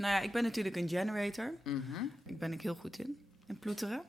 Nou ja, ik ben natuurlijk een generator. Mhm. Ik ben ik heel goed in. In ploeteren.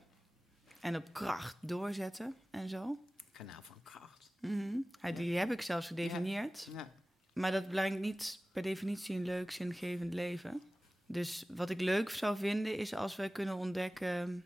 En op kracht doorzetten en zo. Kanaal van kracht. Mhm. Ja, die heb ik zelfs gedefinieerd. Ja. Maar dat brengt niet per definitie een leuk, zingevend leven. Dus wat ik leuk zou vinden is als we kunnen ontdekken.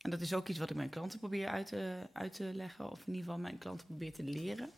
En dat is ook iets wat ik mijn klanten probeer uit te, uit te leggen, of in ieder geval mijn klanten probeer te leren.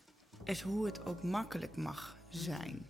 Is hoe het ook makkelijk mag zijn.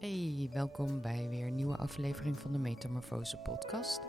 Hey, welkom bij weer een nieuwe aflevering van de Metamorfose podcast.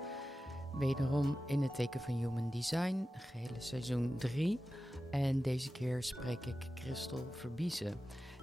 Wederom in het teken van Human Design, gehele seizoen 3. En deze keer spreek ik Christel Verbiezen.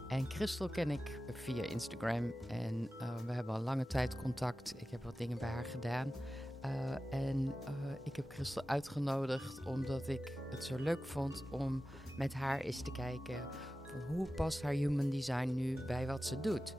En Christel ken ik via Instagram en uh, we hebben al lange tijd contact. Ik heb wat dingen bij haar gedaan. Uh, en uh, ik heb Christel uitgenodigd omdat ik het zo leuk vond om met haar eens te kijken hoe past haar human design nu bij wat ze doet.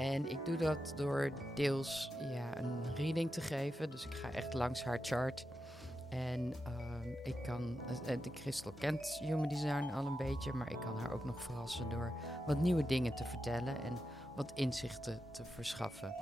En ik doe dat door deels ja, een reading te geven. Dus ik ga echt langs haar chart. En uh, ik kan, de Christel kent Human Design al een beetje, maar ik kan haar ook nog verrassen door wat nieuwe dingen te vertellen en wat inzichten te verschaffen.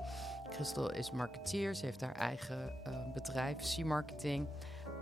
Christel is marketeer, ze heeft haar eigen uh, bedrijf, C-Marketing.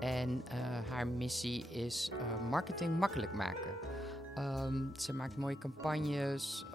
En uh, haar missie is marketing makkelijk maken. Um, ze maakt mooie campagnes,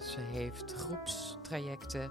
ze heeft groepstrajecten.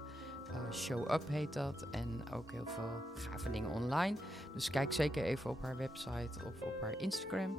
Uh, Show Up heet dat. En ook heel veel gave dingen online. Dus kijk zeker even op haar website of op haar Instagram.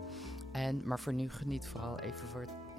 En, maar voor nu geniet vooral even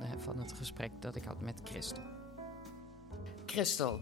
uh, van het gesprek dat ik had met Christel. Christel,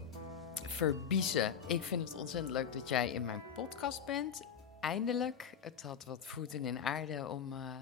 Verbiezen. Ik vind het ontzettend leuk dat jij in mijn podcast bent. Eindelijk. Het had wat voeten in aarde om uh,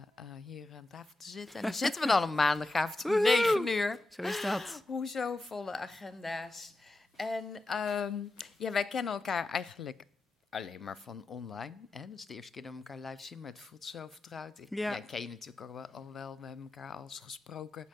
hier aan tafel te zitten. En dan zitten we dan op maandagavond om 9 uur. Zo is dat. Hoezo volle agenda's. En um, ja, wij kennen elkaar eigenlijk alleen maar van online. Hè? Dat is de eerste keer dat we elkaar live zien, maar het voelt zo vertrouwd. Ik Ja. ja, ken je natuurlijk al wel, al wel. We hebben elkaar al eens gesproken.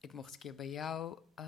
Ik mocht een keer bij jou uh,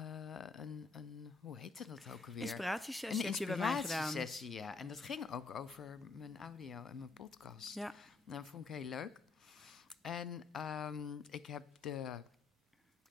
een, een, hoe heette dat ook alweer? Inspiratiesessie een heb je bij mij gedaan. inspiratiesessie, ja. En dat ging ook over mijn audio en mijn podcast. Ja. Nou, dat vond ik heel leuk. En um, ik heb de,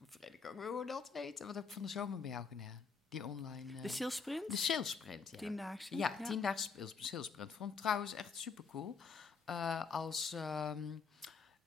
vergeet ik ook weer hoe dat heet. Wat heb ik van de zomer bij jou gedaan? Die online... Uh, De sales sprint? De sales sprint, ja. Tiendaagse? Ja, ja. tiendaagse sales sprint. Vond ik trouwens echt super cool. Uh, als um,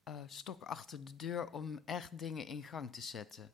uh, stok achter de deur om echt dingen in gang te zetten.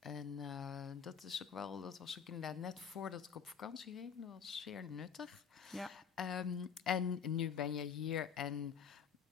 En uh, dat is ook wel, dat was ook inderdaad net voordat ik op vakantie ging. Dat was zeer nuttig. Ja. Um, en nu ben je hier en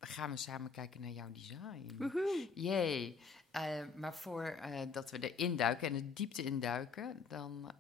gaan we samen kijken naar jouw design. Woehoe. Yay. Uh, maar voordat uh, dat we erin duiken en de diepte induiken, dan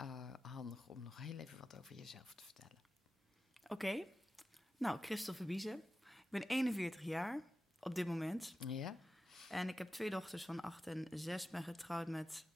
handig om nog heel even wat over jezelf te vertellen. Oké. Okay. Nou, Christel Verbiezen. Ik ben 41 jaar op dit moment. Ja. En ik heb twee dochters van 8 en 6. Ben getrouwd met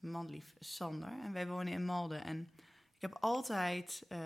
manlief Sander. En wij wonen in Malden. En ik heb altijd uh,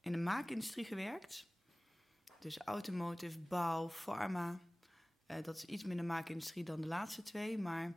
in de maakindustrie gewerkt. Dus automotive, bouw, pharma. Uh, dat is iets minder maakindustrie dan de laatste twee. Maar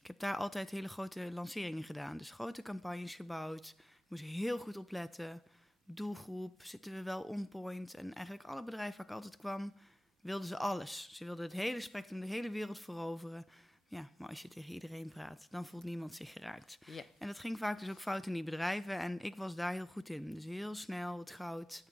ik heb daar altijd hele grote lanceringen gedaan. Dus grote campagnes gebouwd. Ik moest heel goed opletten. Doelgroep, zitten we wel on point. En eigenlijk alle bedrijven waar ik altijd kwam, wilden ze alles. Ze wilden het hele spectrum, de hele wereld veroveren. Ja, maar als je tegen iedereen praat, dan voelt niemand zich geraakt. Ja. En dat ging vaak dus ook fout in die bedrijven. En ik was daar heel goed in. Dus heel snel het goud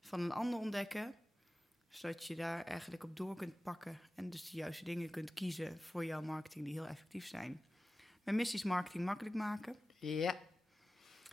van een ander ontdekken. Zodat je daar eigenlijk op door kunt pakken. En dus de juiste dingen kunt kiezen voor jouw marketing die heel effectief zijn. Mijn missie is marketing makkelijk maken. Ja.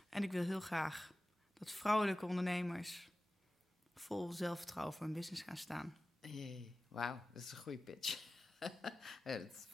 En ik wil heel graag dat vrouwelijke ondernemers vol zelfvertrouwen voor hun business gaan staan. Hey, Wauw, dat is een goede pitch. ja, dat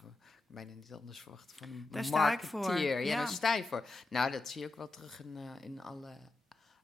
bijna niet anders verwacht van een daar sta ik voor. Ja, ja, daar sta je voor. Nou, dat zie je ook wel terug in, uh, in alle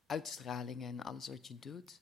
uitstralingen en alles wat je doet.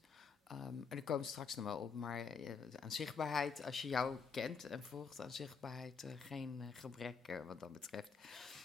Um, en daar komen we straks nog wel op, maar uh, aan zichtbaarheid, als je jou kent en volgt, aan zichtbaarheid uh, geen gebrek wat dat betreft.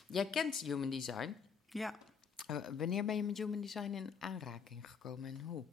Jij kent Human Design. Ja. wanneer ben je met Human Design in aanraking gekomen en hoe?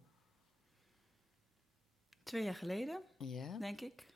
Twee jaar geleden, ja. denk ik.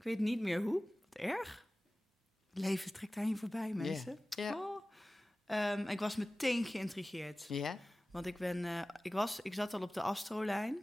Ik weet niet meer hoe. Wat erg. Het leven trekt daarheen voorbij, mensen. Ja. ja. Oh. Um, ik was meteen geïntrigeerd. Ja. Want ik, ben, uh, ik, was, ik zat al op de astrolijn.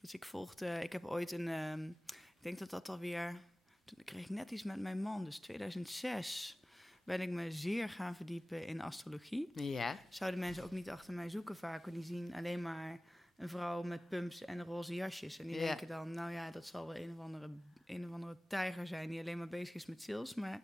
Dus ik volgde... Ik heb ooit een... Um, ik denk dat dat alweer... Toen kreeg ik net iets met mijn man, dus 2006... ben ik me zeer gaan verdiepen in astrologie. Ja. Zouden mensen ook niet achter mij zoeken vaak, want die zien alleen maar een vrouw met pumps en roze jasjes. En die Ja. denken dan, nou ja, dat zal wel een of, andere, een of andere tijger zijn die alleen maar bezig is met sales. Maar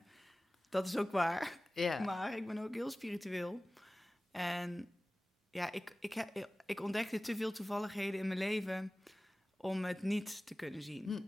dat is ook waar. Ja. Maar ik ben ook heel spiritueel. En ja, ik, ik, ik ontdekte te veel toevalligheden in mijn leven om het niet te kunnen zien. Hm.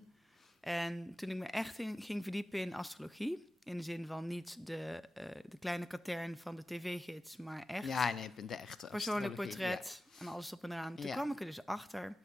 En toen ik me echt in, ging verdiepen in astrologie, in de zin van niet de, eh, de kleine katern van de tv-gids, maar echt Ja, nee, ik ben de echte persoonlijk portret en alles op en eraan. Toen Ja. kwam ik er dus achter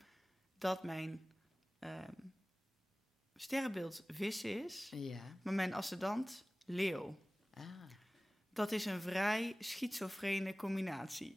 dat mijn ehm, sterrenbeeld vis is, Ja. maar mijn ascendant leeuw. Ah. Dat is een vrij schizofrene combinatie.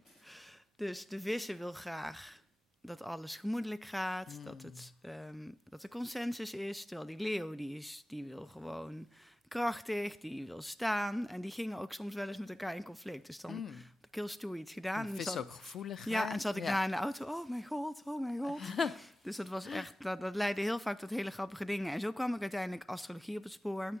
dus de vissen wil graag dat alles gemoedelijk gaat, Mm. dat, het, ehm, dat er consensus is. Terwijl die leeuw, die, is, die wil gewoon krachtig, die wil staan. En die gingen ook soms wel eens met elkaar in conflict. Dus dan Mm. Heb ik heel stoer iets gedaan. Het is zat- ook gevoelig. ja, hè? en zat ik Ja. na in de auto. Oh mijn god, oh mijn god. dus dat was echt, dat, dat leidde heel vaak tot hele grappige dingen. En zo kwam ik uiteindelijk astrologie op het spoor.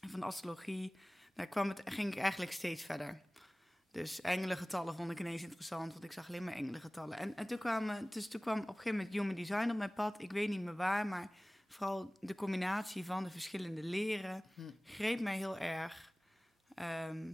En van astrologie nou, kwam het, ging ik eigenlijk steeds verder. Dus engelengetallen vond ik ineens interessant, want ik zag alleen maar engelengetallen. En, en toen, kwam, dus toen kwam op een gegeven moment human design op mijn pad. Ik weet niet meer waar, maar vooral de combinatie van de verschillende leren Hm. greep mij heel erg. Ehm,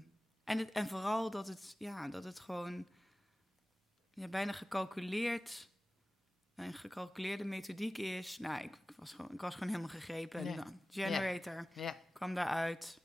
en, het, en vooral dat het, ja, dat het gewoon ja, bijna gecalculeerd, een gecalculeerde methodiek is. Nou, ik, ik was, gewoon, ik was gewoon helemaal gegrepen. En dan generator Ja, kwam daaruit.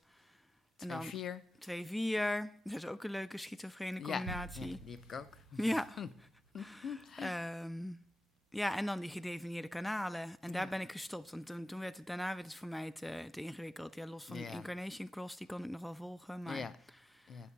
En dan vier. 2-4. Dat is ook een leuke schizofrene combinatie. Ja, die heb ik ook. Ja. Ehm, ja, en dan die gedefinieerde kanalen. En daar Ja. ben ik gestopt. Want toen, toen werd het, daarna werd het voor mij te, te ingewikkeld. Ja, los van Ja. de Incarnation Cross, die kon ik nog wel volgen. Maar Ja. Ja.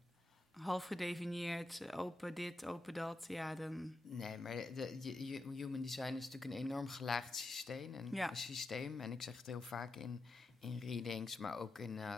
half gedefinieerd, open dit, open dat. Ja, dan... Nee, maar de, je- human design is natuurlijk een enorm gelaagd systeem. En, Ja. systeem. en ik zeg het heel vaak in, in readings, maar ook in, eh,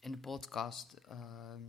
in de podcast. ehm,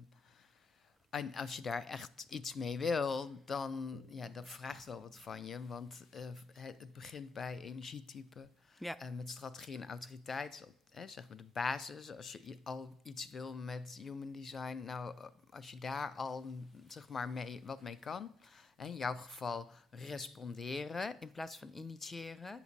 en als je daar echt iets mee wil, dan ja, dat vraagt wel wat van je. Want eh, het, het begint bij energietype. Ja. met strategie en autoriteit. Hè, zeg maar de basis. Als je al iets wil met human design. Nou, eh, als je daar al zeg maar mee, wat mee kan. Hè, in jouw geval responderen in plaats van initiëren.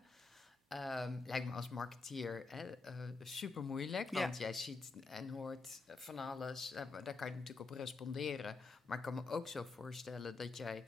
Ehm, lijkt me als marketeer hè, eh, super moeilijk. Ja. Want jij ziet en hoort van alles. Eh, daar kan je natuurlijk op responderen. Maar ik kan me ook zo voorstellen dat jij.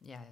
Ja,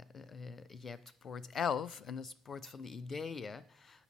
je hebt poort 11 en dat is poort van de ideeën.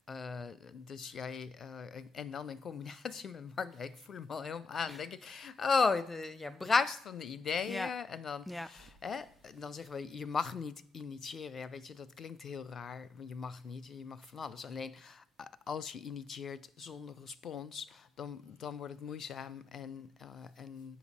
Eh, dus jij, eh, en dan in combinatie met Mark, ja, ik voel hem al helemaal aan. denk ik, oh, de, ja, bruist van de ideeën. Ja. En dan, Ja, hè, dan zeggen we, je mag niet initiëren. Ja, weet je, dat klinkt heel raar, want je mag niet. Je mag van alles. Alleen eh, als je initieert zonder respons, dan, dan wordt het moeizaam en, en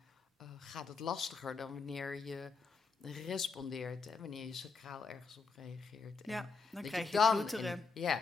gaat het lastiger dan wanneer je respondeert. Hè, wanneer je sacraal ergens op reageert. En- ja, dan krijg je, dan en- ja.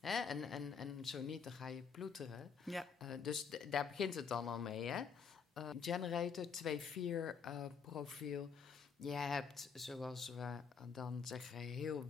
Hè? En, en, en zo niet, dan ga je ploeteren. Ja, Eh, dus daar begint het dan al mee. Hè? Eh, generator 2.4 eh, profiel. Je hebt, zoals we dan zeggen, heel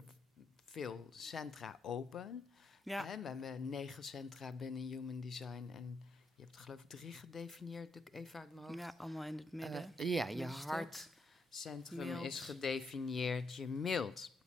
veel centra open. ja. Hè? We hebben negen centra binnen Human Design. En je hebt geloof ik drie gedefinieerd, doe ik even uit mijn hoofd. ja, allemaal in het midden. Ja, je hartcentrum Mild. is gedefinieerd, je mild.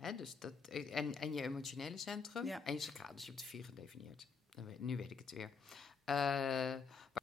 Hè, dus dat, en, en je emotionele centrum Ja. en je sacraal. Dus je hebt de vier gedefinieerd. Nu weet ik het weer. Eh,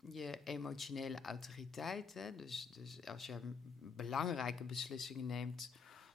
je emotionele autoriteit. Hè, dus, dus als je belangrijke beslissingen neemt,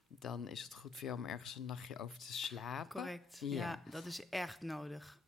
dan is het goed voor jou om ergens een nachtje over te slapen. Correct. Ja. Ja. dat is echt nodig.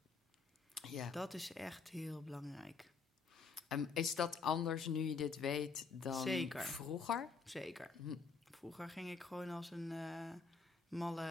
Ja. Dat is echt heel belangrijk. En is dat anders nu je dit weet dan Zeker. vroeger? Zeker. Hm. Vroeger ging ik gewoon als een eh, malle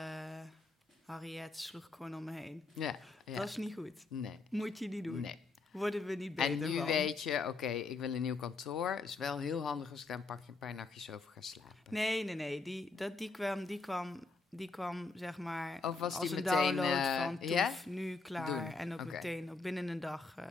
Harriet, sloeg ik gewoon om me heen. Ja, ja. Dat is niet goed. Nee. Moet je niet doen. Nee. Worden we niet beter En nu van. weet je, oké, ik wil een nieuw kantoor. is wel heel handig als ik daar een, pakje, een paar nachtjes over ga slapen. Nee, nee, nee. Die, dat, die, kwam, die, kwam, die kwam, zeg maar, Of was als die een meteen, download eh, van toef, ja? nu klaar. Doen. En ook meteen, ook binnen een dag. eh.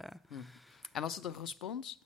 En was het een respons?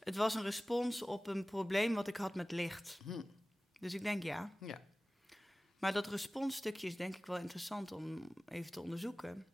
Het was een respons op een probleem wat ik had met licht. Hm. Dus ik denk ja. Ja. Maar dat responsstukje is denk ik wel interessant om even te onderzoeken.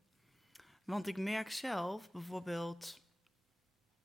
Want ik merk zelf bijvoorbeeld,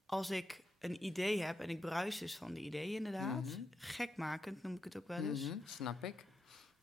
als ik een idee heb en ik bruis dus van de ideeën inderdaad. Mhm. Gekmakend noem ik het ook wel eens. Mhm, snap ik.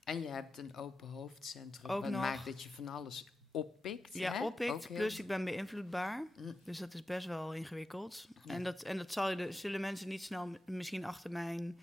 En je hebt een open hoofdcentrum. Ook nog. maakt dat je van alles oppikt. Ja, hè? oppikt. Heel- Plus ik ben beïnvloedbaar. Mm. Dus dat is best wel ingewikkeld. Ja. En, dat, en dat zal je de, zullen mensen niet snel misschien achter mijn...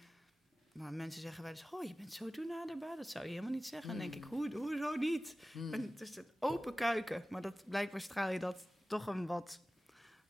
Maar mensen zeggen wel eens, oh, je bent zo toenaderbaar. Dat zou je helemaal niet zeggen. Dan denk ik, hoe, hoezo niet? Mm. En het is een open kuiken. Maar dat blijkbaar straal je dat toch een wat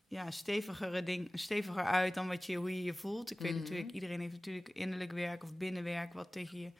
ja, stevigere ding, steviger uit dan wat je, hoe je je voelt. Ik weet Mhm. natuurlijk, iedereen heeft natuurlijk innerlijk werk of binnenwerk wat tegen je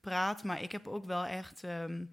praat. Maar ik heb ook wel echt, ehm,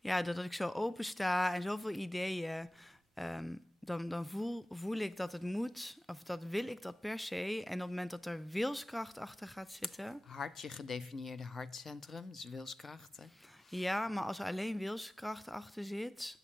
ja, dat, dat ik zo open sta en zoveel ideeën. ehm, dan, dan voel, voel ik dat het moet, of dat wil ik dat per se. En op het moment dat er wilskracht achter gaat zitten, Hart, je gedefinieerde hartcentrum, dus wilskracht. hè? Ja, maar als er alleen wilskracht achter zit,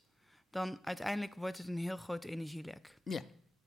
dan uiteindelijk wordt het een heel groot energielek. Ja,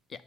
ja.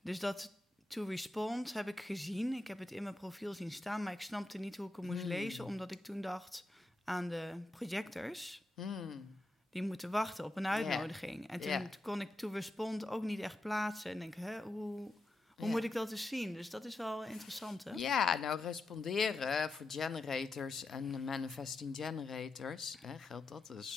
Dus dat to respond heb ik gezien. Ik heb het in mijn profiel zien staan, maar ik snapte niet hoe ik het moest Hmm. lezen, omdat ik toen dacht aan de projectors. Mm. Die moeten wachten op een uitnodiging. En toen Ja. kon ik to respond ook niet echt plaatsen. En denk, hè, hoe, hoe Ja. moet ik dat dus zien? Dus dat is wel interessant, hè? Ja, nou responderen voor generators en manifesting generators, hè, geldt dat, is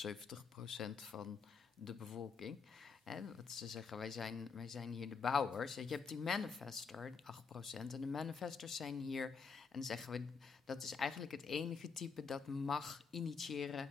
70% van de bevolking. Hè, wat ze zeggen, wij zijn, wij zijn hier de bouwers. Je hebt die manifester, 8%, en de manifestors zijn hier, en zeggen we, dat is eigenlijk het enige type dat mag initiëren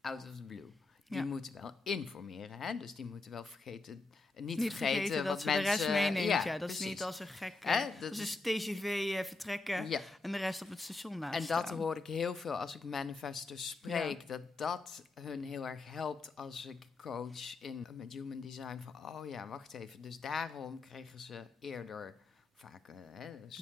out of the blue. Die Ja. moeten wel informeren, hè? dus die moeten wel vergeten, niet, Niet vergeten, dat wat ze mensen, de rest meenemen. Ja, dat precies. is niet als een gek... Hè, eh, dat als is- een TGV eh, vertrekken ja, en de rest op het station laten En dat staan. hoor ik heel veel als ik manifestors spreek. Dat dat hun heel erg helpt als ik coach in, met human design. Van, oh ja, wacht even. Dus daarom kregen ze eerder vaak... eh, hè,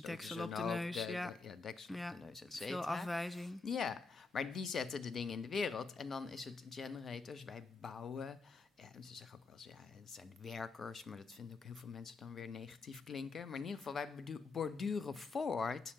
Deksel op de hoofd, neus, de- ja. ja, deksel Ja, op de neus, et Veel cetera. afwijzing. Ja, maar die zetten de dingen in de wereld. En dan is het generators, wij bouwen. Ja, en ze zeggen ook wel eens, ja, het zijn werkers. Maar dat vinden ook heel veel mensen dan weer negatief klinken. Maar in ieder geval, wij borduren voort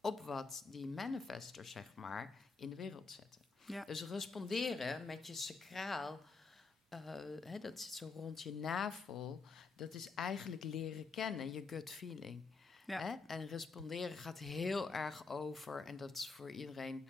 op wat die manifestors, zeg maar, in de wereld zetten. Ja. Dus responderen met je sacraal, eh, hè, dat zit zo rond je navel. Dat is eigenlijk leren kennen, je gut feeling. Ja. Hè? En responderen gaat heel erg over, en dat is voor iedereen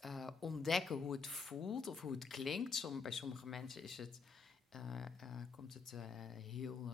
eh, ontdekken hoe het voelt of hoe het klinkt. Som, bij sommige mensen is het, eh, komt het heel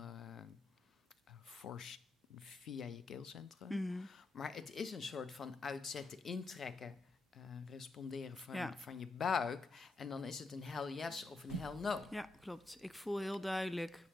fors via je keelcentrum. Mhm. Maar het is een soort van uitzetten, intrekken, eh, responderen van, Ja. van je buik. En dan is het een hell yes of een hell no. Ja, klopt. Ik voel heel duidelijk.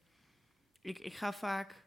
Ik, ik ga vaak.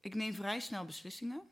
Ik neem vrij snel beslissingen.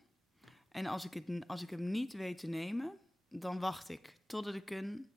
En als ik, het, als ik hem niet weet te nemen, dan wacht ik totdat ik een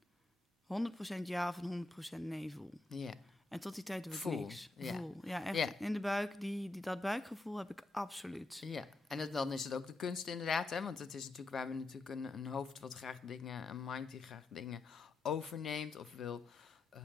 100% ja of een 100% nee voel. Ja. En tot die tijd doe ik Voel, niks. ja. Voel. Ja, echt Ja. in de buik. Die, die, dat buikgevoel heb ik absoluut. Ja, en het- dan is het ook de kunst inderdaad, hè? want het is natuurlijk, we hebben natuurlijk een, een hoofd wat graag dingen, een mind die graag dingen overneemt of wil, eh,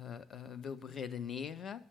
wil beredeneren.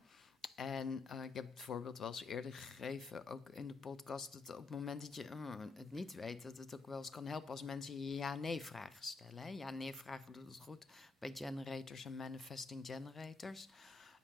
En eh, ik heb het voorbeeld wel eens eerder gegeven, ook in de podcast, dat op het moment dat je het niet weet, dat het ook wel eens kan helpen als mensen je ja-nee-vragen stellen. Hè? Ja-nee-vragen doet het goed bij generators en manifesting generators.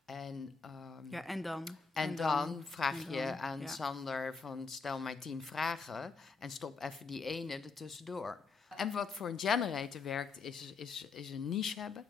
En, ehm, Ja, en dan? en, dan, vraag en je dan, aan ja. Sander van stel mij tien vragen en stop even die ene ertussendoor. En wat voor een generator werkt is, is, is een niche hebben.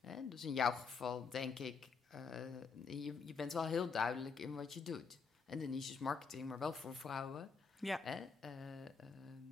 Hè? Dus in jouw geval denk ik, eh, je, je bent wel heel duidelijk in wat je doet. En de niche is marketing, maar wel voor vrouwen. Ja. Hè? Eh, ehm,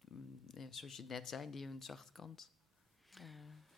mm, zoals je net zei, die hun zachte kant.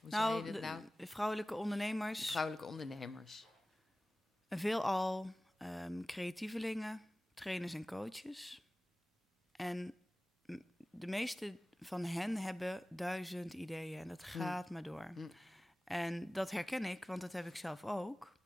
Zei Nou, je dat de- nou? de vrouwelijke ondernemers. Vrouwelijke ondernemers. Veelal ehm creatievelingen, trainers en coaches. En de meeste van hen hebben duizend ideeën en dat gaat maar door. Mm. En dat herken ik, want dat heb ik zelf ook.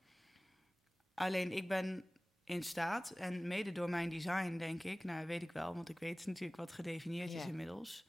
Alleen ik ben in staat, en mede door mijn design denk ik, nou weet ik wel, want ik weet natuurlijk wat gedefinieerd is inmiddels.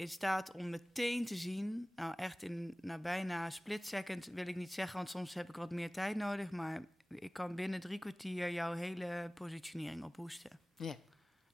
In staat om meteen te zien, nou echt in nou, bijna split second wil ik niet zeggen, want soms heb ik wat meer tijd nodig, maar ik kan binnen drie kwartier jouw hele positionering ophoesten. Ja.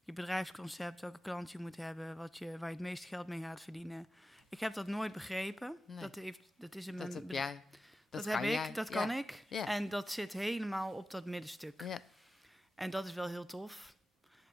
Je bedrijfsconcept, welke klant je moet hebben, wat je, waar je het meeste geld mee gaat verdienen. Ik heb dat nooit begrepen. Nee. Dat, heeft, dat is in Dat heb jij. dat, heb ik, jij. dat Ja. kan ik. Ja. En dat zit helemaal op dat middenstuk. Ja. En dat is wel heel tof.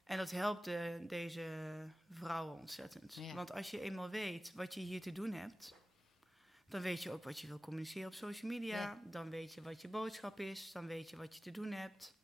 En dat helpt de, deze vrouwen ontzettend. Ja. Want als je eenmaal weet wat je hier te doen hebt, dan weet je ook wat je wil communiceren op social media. Ja. Dan weet je wat je boodschap is. Dan weet je wat je te doen hebt.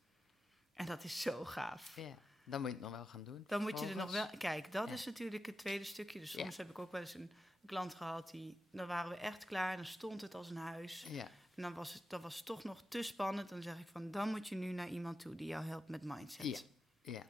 En dat is zo gaaf. Ja, dan moet je het nog wel gaan doen. Dan moet je er nog wel. Kijk, dat Ja. is natuurlijk het tweede stukje. Dus soms heb ik ook wel eens een klant gehad die. Dan waren we echt klaar. Dan stond het als een huis. Ja, En dan was het, dat was toch nog te spannend. Dan zeg ik van, dan moet je nu naar iemand toe die jou helpt met mindset. Ja. ja.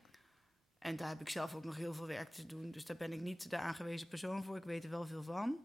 En daar heb ik zelf ook nog heel veel werk te doen. Dus daar ben ik niet de aangewezen persoon voor. Ik weet er wel veel van.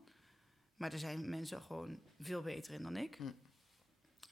Maar er zijn mensen gewoon veel beter in dan ik. Hm.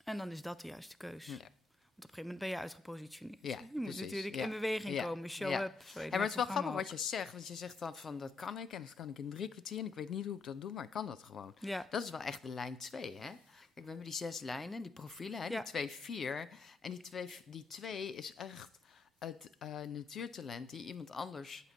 En dan is dat de juiste keus. Ja. Want op een gegeven moment ben je uitgepositioneerd. Ja, je moet precies. natuurlijk Ja. in beweging komen. Show Ja. up. zo maar het is wel grappig wat je zegt. Want je zegt dan van dat kan ik en dat kan ik in drie kwartier. En ik weet niet hoe ik dat doe, maar ik kan dat gewoon. Dat is wel echt de lijn 2, hè? Kijk, we hebben die zes lijnen, die profielen, hè? Ja. die twee, vier. En die twee, die twee is echt het eh, natuurtalent die iemand anders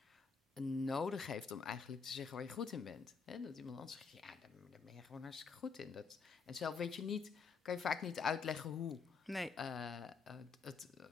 nodig heeft om eigenlijk te zeggen waar je goed in bent. Hè? Dat iemand anders zegt, ja, daar, daar ben je gewoon hartstikke goed in. Dat, en zelf weet je niet, kan je vaak niet uitleggen hoe nee. eh, het, het eh,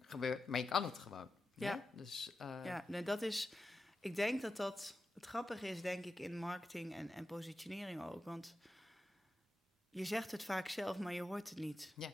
gebeurt, maar je kan het gewoon. Ja. Dus, Ja, nee, dat is. Ik denk dat dat het grappige is, denk ik, in marketing en, en positionering ook. Want je zegt het vaak zelf, maar je hoort het niet. Ja.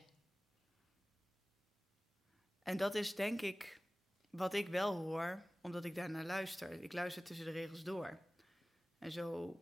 En dat is denk ik wat ik wel hoor, omdat ik daarnaar luister. Ik luister tussen de regels door. En zo.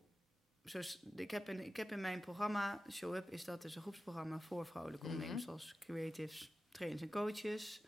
zo ik, heb in, ik heb in mijn programma, Show Up, is dat dus een groepsprogramma voor vrouwelijke Mhm. ondernemers, zoals creatives, trainers en coaches.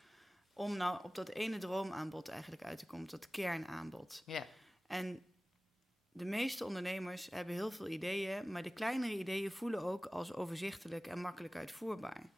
Om nou op dat ene droomaanbod eigenlijk uit te komen, dat kernaanbod. ja. En de meeste ondernemers hebben heel veel ideeën, maar de kleinere ideeën voelen ook als overzichtelijk en makkelijk uitvoerbaar.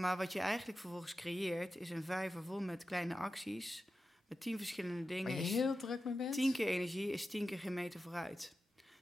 Maar wat je eigenlijk vervolgens creëert, is een vijver vol met kleine acties, met tien verschillende dingen. Waar je heel druk mee bent. tien keer energie is tien keer geen meter vooruit.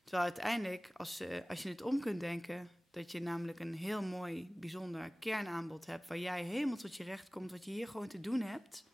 Terwijl uiteindelijk, als, eh, als je het om kunt denken, dat je namelijk een heel mooi, bijzonder kernaanbod hebt, waar jij helemaal tot je recht komt, wat je hier gewoon te doen hebt.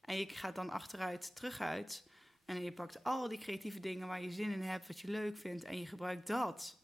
En je gaat dan achteruit, teruguit. En je pakt al die creatieve dingen waar je zin in hebt, wat je leuk vindt. En je gebruikt dat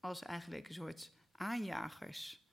als eigenlijk een soort aanjagers.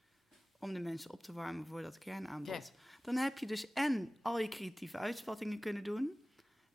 Om de mensen op te warmen voor dat kernaanbod. Dan heb je dus en al je creatieve uitspattingen kunnen doen.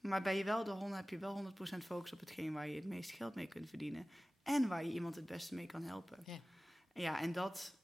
Maar ben je wel de hond, heb je wel 100% focus op hetgeen waar je het meeste geld mee kunt verdienen. En waar je iemand het beste mee kan helpen. Ja. Ja, en dat,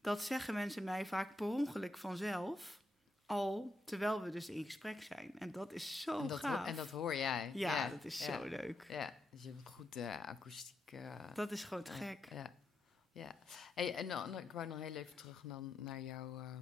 dat zeggen mensen mij vaak per ongeluk vanzelf. Al terwijl we dus in gesprek zijn. En dat is zo en, dat gaaf. hoor, en dat hoor jij. ja, dat is ja. zo leuk. Ja, dus je hebt goed uh, akoestiek. Uh, Dat is gewoon te gek. Ja. Ja. Hey, en dan, ik wou nog heel even terug dan naar jouw. Uh,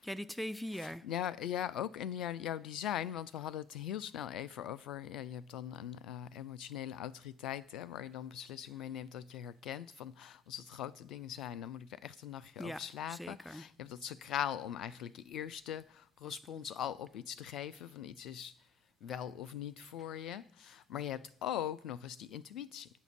ja, die twee vier. Ja, ja ook in jou, jouw design. Want we hadden het heel snel even over. Ja, je hebt dan een uh, emotionele autoriteit. Hè, waar je dan beslissingen meeneemt dat je herkent. Van als het grote dingen zijn, dan moet ik daar echt een nachtje ja, over slapen. Zeker. Je hebt dat sacraal om eigenlijk je eerste respons al op iets te geven. Van iets is wel of niet voor je. Maar je hebt ook nog eens die intuïtie.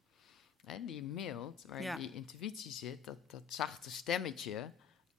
Hè, die mild, waar Ja. die intuïtie zit, dat, dat zachte stemmetje,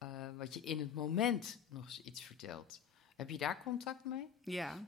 uh, wat je in het moment nog eens iets vertelt. Heb je daar contact mee? Ja.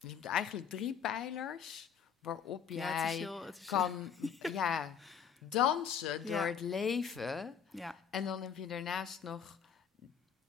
Dus je hebt eigenlijk drie pijlers waarop Ja, jij het is heel, het is kan ja, dansen door Ja. het leven. Ja, En dan heb je daarnaast nog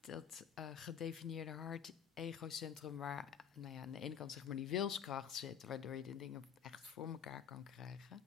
dat uh, gedefinieerde hart-egocentrum waar nou ja, aan de ene kant zeg maar die wilskracht zit, waardoor je de dingen echt voor elkaar kan krijgen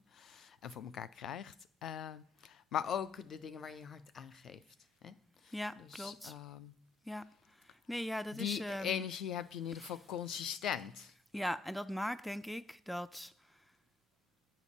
en voor elkaar krijgt. Uh, maar ook de dingen waar je je hart aan geeft. Hè? ja Dus, klopt. Um, ja. Nee, ja, dat die is... um, energie heb je in ieder geval consistent. Ja, en dat maakt denk ik dat...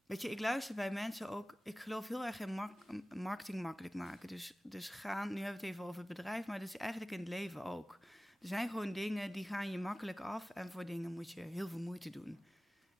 Weet je, ik luister bij mensen ook... Ik geloof heel erg in mar marketing makkelijk maken. Dus, dus gaan... Nu hebben we het even over het bedrijf, maar dat is eigenlijk in het leven ook. Er zijn gewoon dingen die gaan je makkelijk af... en voor dingen moet je heel veel moeite doen.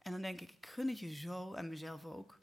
En dan denk ik, ik gun het je zo, en mezelf ook...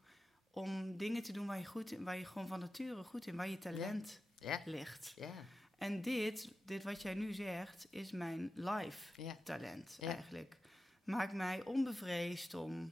om dingen te doen waar je, goed in, waar je gewoon van nature goed in... waar je talent ja. Ja. ligt. Ja. En dit, dit wat jij nu zegt, is mijn live Ja. talent eigenlijk. Maakt mij onbevreesd om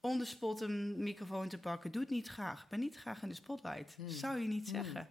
on the spot een microfoon te pakken. Doe het niet graag. Ik ben niet graag in de spotlight. Hmm. Zou je niet Hmm. zeggen.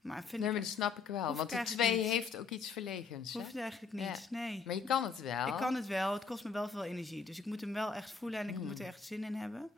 Maar vind Nee, maar dat snap ik wel. Want de twee niet. heeft ook iets verlegens. Hoeft eigenlijk niet. Nee. Maar je kan het wel. Ik kan het wel. Het kost me wel veel energie. Dus ik moet hem wel echt voelen en ik Hmm. moet er echt zin in hebben.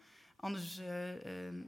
Anders eh,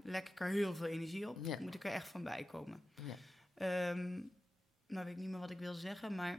lek ik er heel veel energie op. Ja. Moet ik er echt van bijkomen. Ja. Ehm nou weet ik niet meer wat ik wil zeggen, maar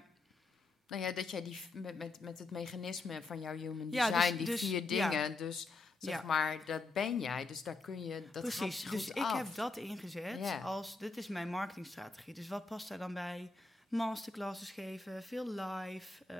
Nou ja, dat jij die met, met, met het mechanisme van jouw human Ja, dus- design, die dus- vier dingen, dus zeg maar, dat ben jij. Dus daar kun je, dat Precies, dus ik heb dat ingezet als, dit is mijn marketingstrategie. Dus wat past daar dan bij? Masterclasses geven, veel live, eh,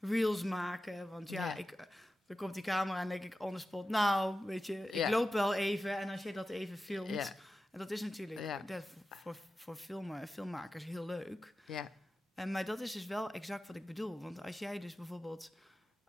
reels maken. Want ja. Ik, dan komt die camera en denk ik on the spot, nou, weet je, ik Ja. loop wel even. En als je dat even filmt, Ja. en dat is natuurlijk Ja. dat voor, voor filmen, filmmakers heel leuk. Ja, En, maar dat is dus wel exact wat ik bedoel. Want als jij dus bijvoorbeeld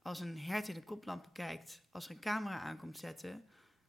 als een hert in de koplampen kijkt, als er een camera aankomt zetten,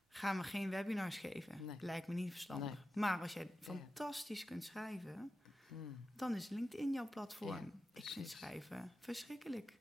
gaan we geen webinars geven. Nee. Lijkt me niet verstandig. Nee. Maar als jij fantastisch kunt schrijven, Mm. dan is LinkedIn jouw platform. Ik vind schrijven verschrikkelijk.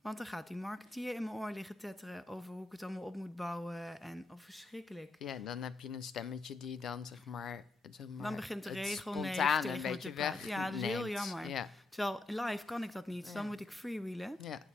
Want dan gaat die marketeer in mijn oor liggen tetteren over hoe ik het allemaal op moet bouwen. En oh, verschrikkelijk. ja, dan heb je een stemmetje die dan zeg maar... Zeg maar Dan begint de het regel nee een beetje weg. Ja, dat is heel jammer. Ja, Terwijl live kan ik dat niet. Ja. Dan moet ik freewheelen. ja.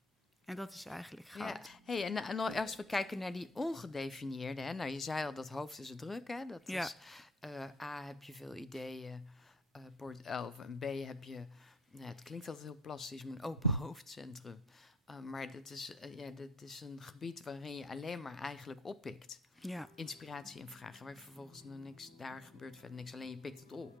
En dat is eigenlijk Ja. goud. Hey, en, als we kijken naar die ongedefinieerde, hè, nou je zei al dat hoofd is druk, hè? Dat Ja. is eh, A heb je veel ideeën, eh poort 11 en B heb je, nou, het klinkt altijd heel plastisch, maar een open hoofdcentrum. Eh, maar dit is, eh, ja, dit is een gebied waarin je alleen maar eigenlijk oppikt. Ja. Inspiratie en vragen, waar vervolgens nog niks, daar gebeurt verder niks, alleen je pikt het op.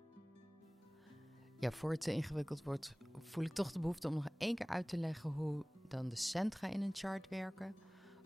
Ja, voor het te ingewikkeld wordt, voel ik toch de behoefte om nog één keer uit te leggen hoe dan de centra in een chart werken.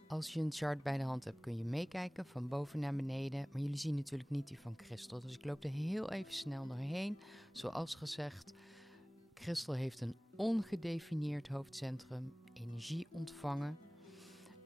Als je een chart bij de hand hebt, kun je meekijken van boven naar beneden. Maar jullie zien natuurlijk niet die van Christel. Dus ik loop er heel even snel doorheen. Zoals gezegd, Christel heeft een ongedefinieerd hoofdcentrum, energie ontvangen.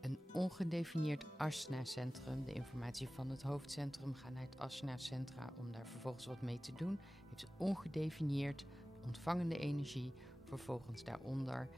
Een ongedefinieerd asana-centrum. De informatie van het hoofdcentrum gaat naar het asana-centra om daar vervolgens wat mee te doen. Heeft ongedefinieerd ontvangende energie. Vervolgens daaronder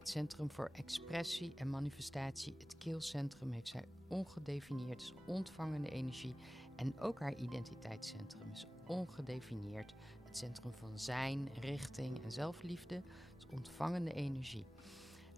het centrum voor expressie en manifestatie, het keelcentrum, heeft zij ongedefinieerd, dus ontvangende energie. En ook haar identiteitscentrum is ongedefinieerd. Het centrum van zijn, richting en zelfliefde, dus ontvangende energie.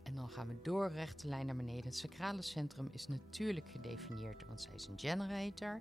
En dan gaan we door rechte lijn naar beneden. Het sacrale centrum is natuurlijk gedefinieerd, want zij is een generator.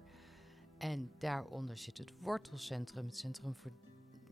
En daaronder zit het wortelcentrum, het centrum voor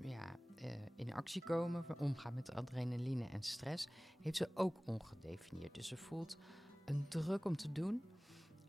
ja, eh, in actie komen, voor omgaan met adrenaline en stress, heeft ze ook ongedefinieerd. Dus ze voelt een druk om te doen.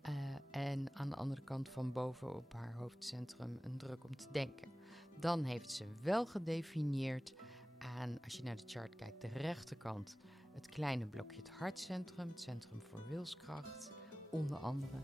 eh, en aan de andere kant van boven op haar hoofdcentrum een druk om te denken. Dan heeft ze wel gedefinieerd aan, als je naar de chart kijkt, de rechterkant het kleine blokje, het hartcentrum, het centrum voor wilskracht, onder andere.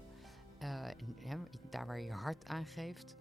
Hè, daar waar je hart aan geeft.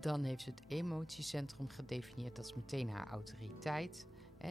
Dan heeft ze het emotiecentrum gedefinieerd. Dat is meteen haar autoriteit.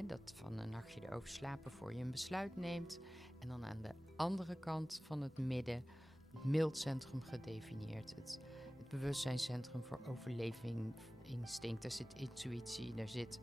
Dat van een nachtje erover slapen voor je een besluit neemt. En dan aan de andere kant van het midden het mildcentrum gedefinieerd. Het, het bewustzijnscentrum voor overleving, instinct. Daar zit intuïtie, daar zit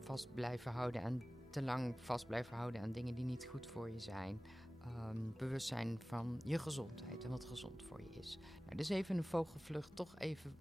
vast blijven houden aan te lang vast blijven houden aan dingen die niet goed voor je zijn. Ehm, bewustzijn van je gezondheid en wat gezond voor je is. Nou, dus even een vogelvlucht, toch even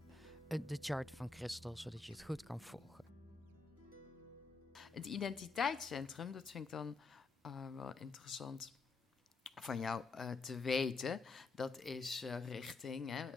eh, de chart van Christel, zodat je het goed kan volgen. Het identiteitscentrum, dat vind ik dan eh, wel interessant van jou eh, te weten. Dat is richting, hè,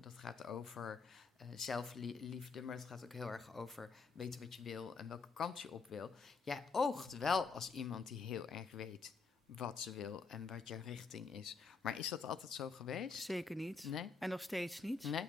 dat gaat over zelfliefde, maar het gaat ook heel erg over weten wat je wil en welke kant je op wil. Jij oogt wel als iemand die heel erg weet wat ze wil en wat je richting is. Maar is dat altijd zo geweest? Zeker niet. Nee? En nog steeds niet. Nee?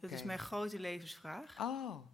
Dat is mijn grote levensvraag. Oh,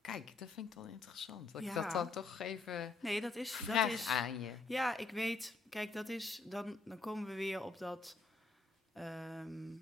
kijk, dat vind ik dan interessant. Dat ik dat dan toch even Nee, dat is... Dat is aan je. Ja, ik weet. Kijk, dat is. Dan, dan komen we weer op dat. ehm,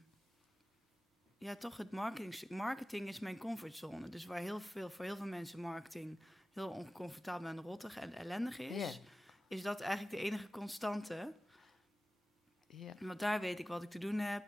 ja, toch het marketing. Marketing is mijn comfortzone. Dus waar heel veel, voor heel veel mensen marketing heel oncomfortabel en rottig en ellendig is, is dat eigenlijk de enige constante. Want daar weet ik wat ik te doen heb,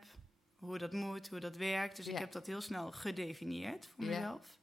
hoe dat moet, hoe dat werkt. Dus ik heb dat heel snel gedefinieerd voor mezelf.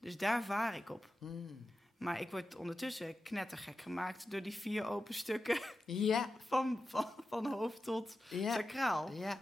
Dus daar vaar ik op. Mm. Maar ik word ondertussen knettergek gemaakt door die vier open stukken Ja, van, van, van hoofd tot sacraal. ja.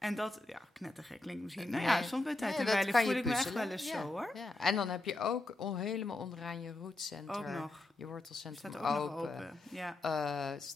En dat, ja, knettergek klinkt misschien. Nou Nee. ja, soms bij tijd Nee, en kan voel ik me echt wel eens Ja, zo hoor. Ja. En dan heb je ook on- helemaal onderaan je rootcenter, Ook nog. je wortelcentrum Staat ook open. nog open. Ja.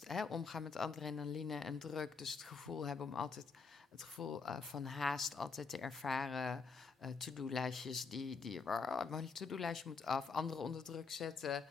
Eh, omgaan met adrenaline en druk. Dus het gevoel hebben om altijd het gevoel eh, van haast altijd te ervaren. eh to-do-lijstjes die, die waar mijn to-do-lijstje moet af. Anderen onder druk zetten.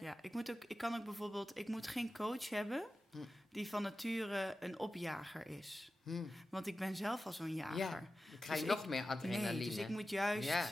Ja, ik, moet ook, ik kan ook bijvoorbeeld, ik moet geen coach hebben Hm. die van nature een opjager is. Hm. Want ik ben zelf al zo'n jager. Ja, dan krijg je Dus nog meer Nee, adrenaline. dus ik moet juist Ja,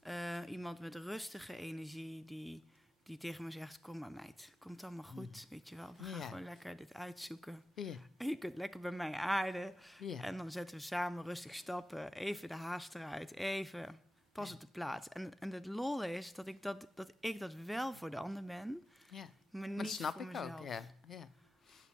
eh, iemand met rustige energie die, die tegen me zegt: Kom maar, meid, komt allemaal goed. Weet je wel, we gaan Ja. gewoon lekker dit uitzoeken. ja, En je kunt lekker bij mij aarden. ja. En dan zetten we samen rustig stappen. Even de haast eruit. Even pas op de plaats. En, en het lol is dat ik dat, dat ik dat wel voor de ander ben, ja. maar niet dat snap voor ik mezelf. ook, ja.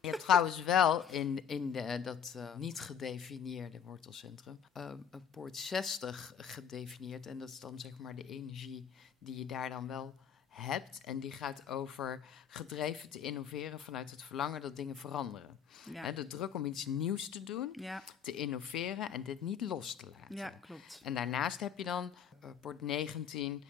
Je hebt trouwens wel in, in de, dat eh, niet gedefinieerde wortelcentrum eh, een poort 60 gedefinieerd. En dat is dan zeg maar de energie die je daar dan wel hebt. En die gaat over gedreven te innoveren vanuit het verlangen dat dingen veranderen. Ja, de druk om iets nieuws te doen, ja, te innoveren en dit niet los te laten. ja, klopt. En daarnaast heb je dan eh, poort 19,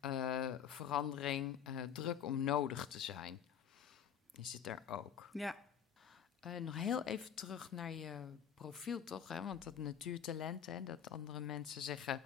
eh, verandering, eh, druk om nodig te zijn. Die zit daar ook. Ja, Eh, nog heel even terug naar je profiel, toch? Hè? Want dat natuurtalent, hè, dat andere mensen zeggen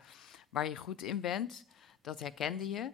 waar je goed in bent, dat herkende je.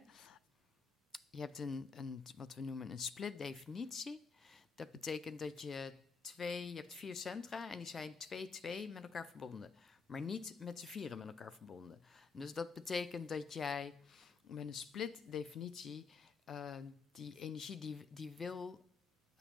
Je hebt een, een, wat we noemen een split definitie. Dat betekent dat je twee, je hebt vier centra en die zijn twee, twee met elkaar verbonden. Maar niet met z'n vieren met elkaar verbonden. Dus dat betekent dat jij met een split definitie eh, die energie die, die wil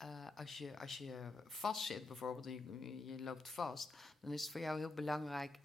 eh, als, je, als je vastzit bijvoorbeeld, en je, je loopt vast, dan is het voor jou heel belangrijk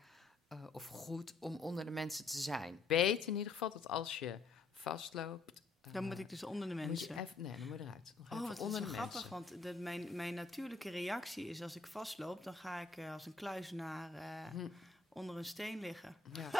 eh, of goed om onder de mensen te zijn. Weet in ieder geval dat als je vastloopt. dan eh, moet ik dus onder de moet mensen. je even, nee, dan moet je eruit. Oh, wat is onder de grappig, mensen. want dat mijn, mijn natuurlijke reactie is als ik vastloop, dan ga ik eh, als een kluizenaar eh, Hm, onder een steen liggen. ja,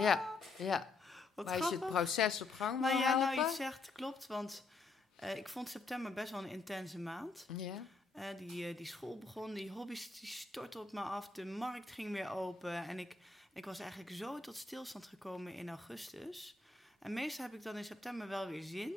ja, ja. Wat Maar als je het grappig. proces op gang Maar wil ja, nou je zegt klopt, want eh, ik vond september best wel een intense maand. Ja, Eh, die, eh, die school begon, die hobby's die stortten op me af, de markt ging weer open en ik, ik was eigenlijk zo tot stilstand gekomen in augustus. En meestal heb ik dan in september wel weer zin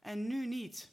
en nu niet.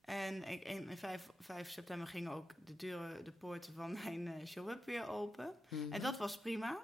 En ik, in 5, 5 september gingen ook de deuren, de poorten van mijn show-up weer open. Mhm. En dat was prima.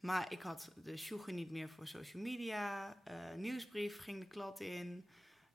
Maar ik had de sjoegen niet meer voor social media. nieuwsbrief ging de klad in.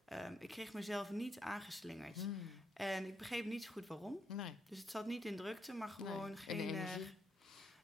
Ehm, ik kreeg mezelf niet aangeslingerd. Hm, En ik begreep niet zo goed waarom. Nee, Dus het zat niet in drukte, maar gewoon nee, geen... eh, energie.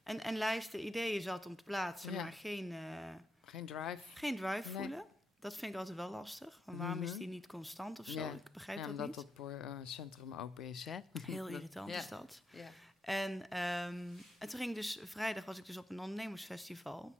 en, en lijsten ideeën zat om te plaatsen, Ja. maar geen, eh, Geen drive. geen drive Nee. voelen. Dat vind ik altijd wel lastig. Want waarom is Mhm. die niet constant of zo? Ja. Ik begrijp Ja, dat omdat niet. dat voor, eh, centrum open is, hè? Heel irritant is dat. Ja. En, ehm, en toen ging ik dus vrijdag was ik dus op een ondernemersfestival.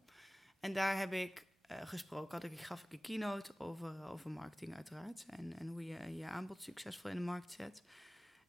En daar heb ik eh, gesproken. Had ik, gaf ik een keynote over, over marketing uiteraard. En, en hoe je je aanbod succesvol in de markt zet.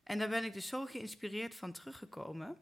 En daar ben ik dus zo geïnspireerd van teruggekomen.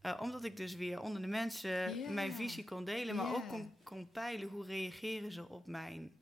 Eh, omdat ik dus weer onder de mensen mijn visie kon delen. Maar ook kon, kon peilen hoe reageren ze op mijn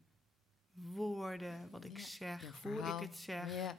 woorden. Wat ik zeg, hoe ik het zeg.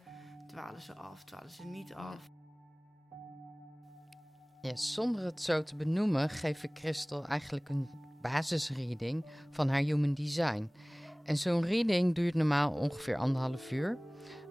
Dwalen ze af, dwalen ze niet af. Ja, zonder het zo te benoemen geef ik Christel eigenlijk een basisreading van haar human design. En zo'n reading duurt normaal ongeveer anderhalf uur.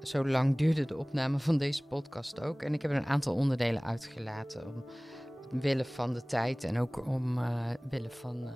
Zo lang duurde de opname van deze podcast ook. En ik heb er een aantal onderdelen uitgelaten. Om willen van de tijd en ook om eh willen van eh,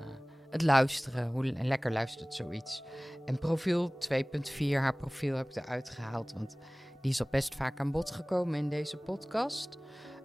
het luisteren. Hoe le- lekker luistert zoiets. En profiel 2.4, haar profiel heb ik eruit gehaald. Want die is al best vaak aan bod gekomen in deze podcast.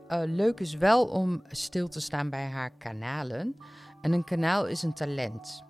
Eh, leuk is wel om stil te staan bij haar kanalen. En een kanaal is een talent.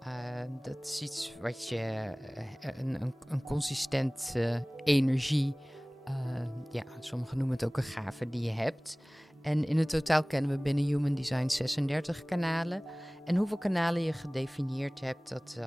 Eh, dat is iets wat je, eh, een, een, een consistent eh, energie, eh, ja, sommigen noemen het ook een gave die je hebt. En in het totaal kennen we binnen Human Design 36 kanalen. En hoeveel kanalen je gedefinieerd hebt, dat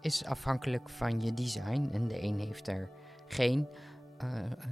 is afhankelijk van je design. En de een heeft er geen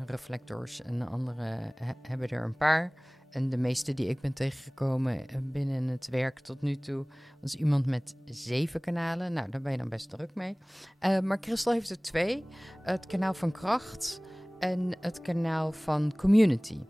reflectors en de andere he- hebben er een paar. En de meeste die ik ben tegengekomen eh, binnen het werk tot nu toe was iemand met zeven kanalen. Nou, daar ben je dan best druk mee. Eh, maar Christel heeft er twee: het kanaal van kracht en het kanaal van community.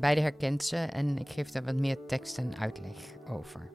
Beide herkent ze en ik geef daar wat meer tekst en uitleg over.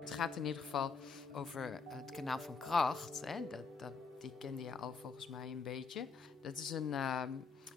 Het gaat in ieder geval over het kanaal van kracht. Hè? Dat, dat, die kende je al volgens mij een beetje. Dat is een, ehm,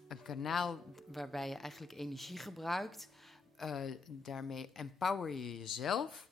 een kanaal waarbij je eigenlijk energie gebruikt. Eh, daarmee empower je jezelf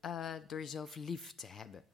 eh, door jezelf lief te hebben.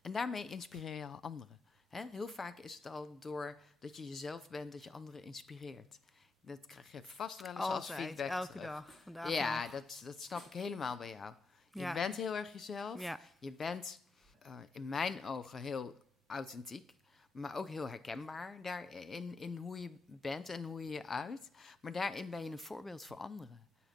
En daarmee inspireer je al anderen. Hè? Heel vaak is het al door dat je jezelf bent, dat je anderen inspireert. Dat krijg je vast wel eens als Altijd, feedback. elke terug. dag. Vandaag Ja, dat, dat snap ik helemaal bij jou. Je bent heel erg jezelf. Ja, Je bent eh, in mijn ogen heel authentiek, maar ook heel herkenbaar daarin in hoe je bent en hoe je je uit. Maar daarin ben je een voorbeeld voor anderen.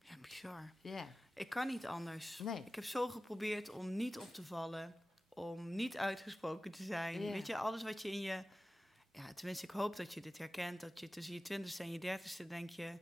ja, bizar. Ja, Ik kan niet anders. nee. Ik heb zo geprobeerd om niet op te vallen, om niet uitgesproken te zijn. Weet je, alles wat je in je. Ja, tenminste, ik hoop dat je dit herkent. Dat je tussen je twintigste en je dertigste denk je.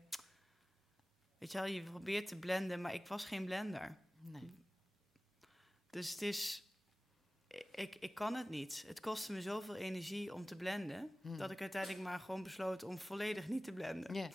Weet je wel, je probeert te blenden, maar ik was geen blender. nee. Dus het is. Ik, ik kan het niet. Het kostte me zoveel energie om te blenden. Hm. Dat ik uiteindelijk maar gewoon besloot om volledig niet te blenden. Ja.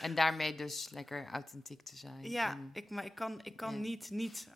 En daarmee dus lekker authentiek te zijn. Ja, En- ik, maar ik kan, ik kan niet, niet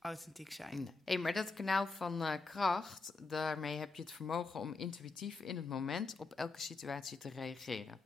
authentiek zijn. Nee. Hey, maar dat kanaal van eh, kracht, daarmee heb je het vermogen om intuïtief in het moment op elke situatie te reageren.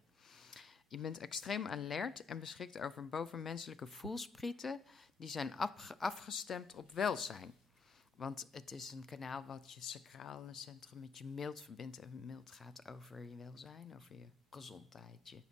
Je bent extreem alert en beschikt over bovenmenselijke voelsprieten die zijn afge- afgestemd op welzijn. Want het is een kanaal wat je sacrale centrum met je mild verbindt. En mild gaat over je welzijn, over je gezondheid, je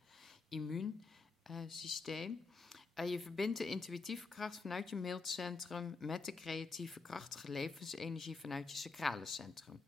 immuunsysteem. Eh, je verbindt de intuïtieve kracht vanuit je mildcentrum met de creatieve, krachtige levensenergie vanuit je sacrale centrum.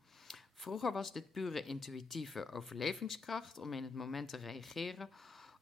Vroeger was dit pure intuïtieve overlevingskracht om in het moment te reageren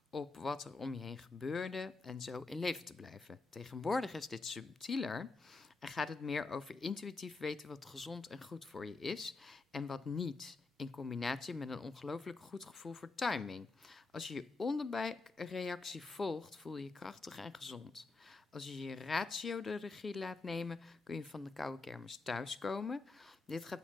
op wat er om je heen gebeurde en zo in leven te blijven. Tegenwoordig is dit subtieler en gaat het meer over intuïtief weten wat gezond en goed voor je is en wat niet, in combinatie met een ongelooflijk goed gevoel voor timing. Als je je onderbuikreactie volgt, voel je je krachtig en gezond. Als je je ratio de regie laat nemen, kun je van de koude kermis thuiskomen. Dit gaat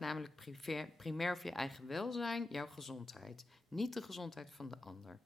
namelijk privé- primair over je eigen welzijn, jouw gezondheid, niet de gezondheid van de ander.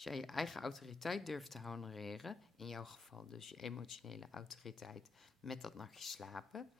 Als jij je eigen autoriteit durft te honoreren, in jouw geval dus je emotionele autoriteit met dat nachtje slapen,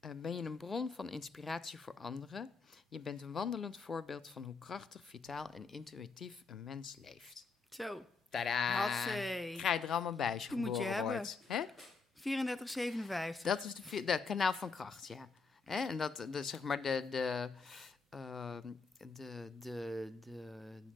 eh, ben je een bron van inspiratie voor anderen. Je bent een wandelend voorbeeld van hoe krachtig, vitaal en intuïtief een mens leeft. Zo, Tadaa! Ga je er allemaal bij als je moet je hebben. Hè? 3457. Dat is de, kanaal van kracht, ja. En dat, de, zeg maar, de, de, ehm, de, de, de,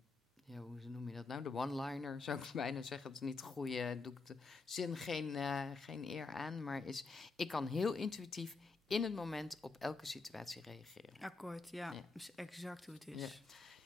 ja, hoe noem je dat nou? De one-liner, zou ik bijna zeggen. Dat is niet de goede, doe ik de zin geen, eh, geen eer aan. Maar is, ik kan heel intuïtief in het moment op elke situatie reageren. Akkoord, ja. Ja. Dat is exact hoe het is. Ja.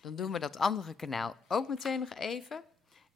Dan doen we dat andere kanaal ook meteen nog even.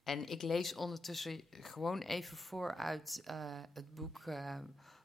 En ik lees ondertussen gewoon even voor uit eh, het boek eh,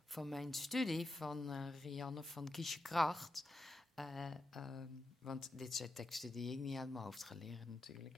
van mijn studie van Rianne van Kies je Kracht. Eh, ehm, want dit zijn teksten die ik niet uit mijn hoofd ga leren natuurlijk.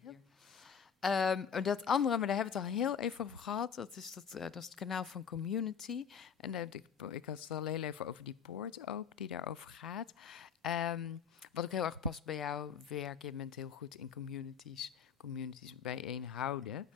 Ehm, dat andere, maar daar hebben we het al heel even over gehad. Dat is, dat, eh, dat is het kanaal van Community. En daar heb ik, ik had het al heel even over die poort ook, die daarover gaat. Ehm, wat ook heel erg past bij jouw werk. Je bent heel goed in communities, communities bijeenhouden.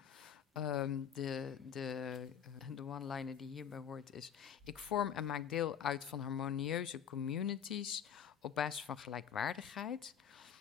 Ehm de de, eh, de one-liner die hierbij hoort is... Ik vorm en maak deel uit van harmonieuze communities op basis van gelijkwaardigheid.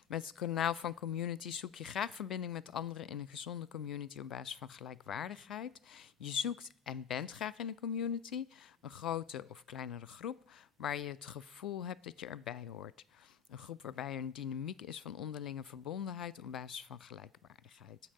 Met het kanaal van community zoek je graag verbinding met anderen in een gezonde community op basis van gelijkwaardigheid. Je zoekt en bent graag in een community, een grote of kleinere groep, waar je het gevoel hebt dat je erbij hoort. Een groep waarbij er een dynamiek is van onderlinge verbondenheid op basis van gelijkwaardigheid.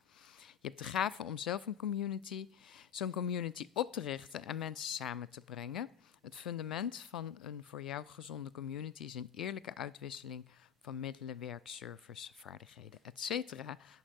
Je hebt de gave om zelf een community, zo'n community op te richten en mensen samen te brengen. Het fundament van een voor jou gezonde community is een eerlijke uitwisseling van middelen, werk, service, vaardigheden, etc.,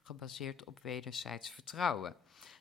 gebaseerd op wederzijds vertrouwen.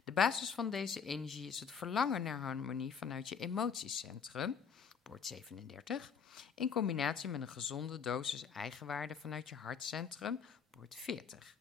De basis van deze energie is het verlangen naar harmonie vanuit je emotiecentrum, poort 37, in combinatie met een gezonde dosis eigenwaarde vanuit je hartcentrum, poort 40.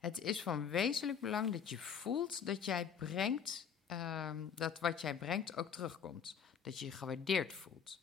Het is van wezenlijk belang dat je voelt dat jij brengt, ehm, dat wat jij brengt ook terugkomt. Dat je je gewaardeerd voelt.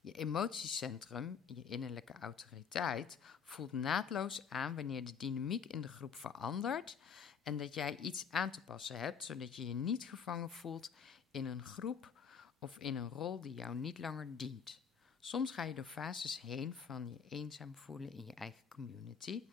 Je emotiecentrum, je innerlijke autoriteit, voelt naadloos aan wanneer de dynamiek in de groep verandert en dat jij iets aan te passen hebt, zodat je je niet gevangen voelt in een groep of in een rol die jou niet langer dient. Soms ga je door fases heen van je eenzaam voelen in je eigen community.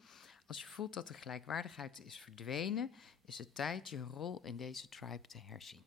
Als je voelt dat de gelijkwaardigheid is verdwenen, is het tijd je rol in deze tribe te herzien.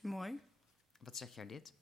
Mooi. Wat zegt jou dit?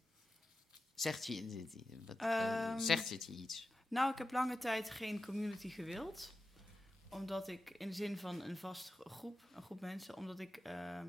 Zegt je dit? Wat, eh, Ehm, zegt het je iets? Nou, ik heb lange tijd geen community gewild. Omdat ik in de zin van een vaste groep, een groep mensen, omdat ik ehm,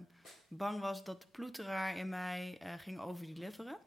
bang was dat de ploeteraar in mij eh, ging overdeliveren.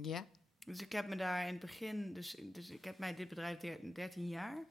Ja. Dus ik heb me daar in het begin, dus, dus ik heb mij dit bedrijf der- 13 jaar.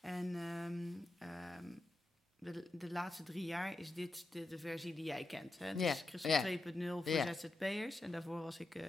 En ehm, de, de laatste drie jaar is dit de, de versie die jij kent. Hè? Dus Christel ja. 2.0 voor. ZZP'ers. En daarvoor was ik eh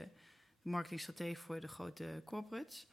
marketingstratege voor de grote corporates.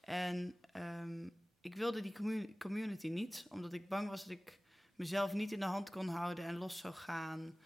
En ehm, ik wilde die commu- community niet, omdat ik bang was dat ik mezelf niet in de hand kon houden en los zou gaan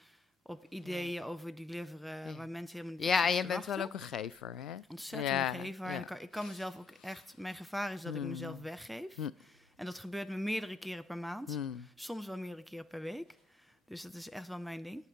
op ideeën over deliveren, waar mensen helemaal niet Ja, en je bent wel ook een gever, hè? ontzettend Ja, gever. ja. En ik kan, ik kan mezelf ook echt... Mijn gevaar is dat ik Hmm. mezelf weggeef. Hmm. En dat gebeurt me meerdere keren per maand. Hmm. Soms wel meerdere keren per week. Dus dat is echt wel mijn ding.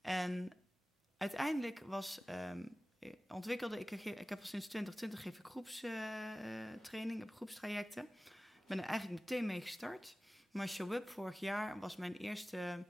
En uiteindelijk was... ehm, eh, ontwikkelde ik... Ik heb al sinds 2020 geef ik groepstraining, heb groepstrajecten. Ik ben er eigenlijk meteen mee gestart. Maar Show Up vorig jaar was mijn eerste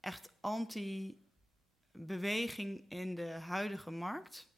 echt anti-beweging in de huidige markt.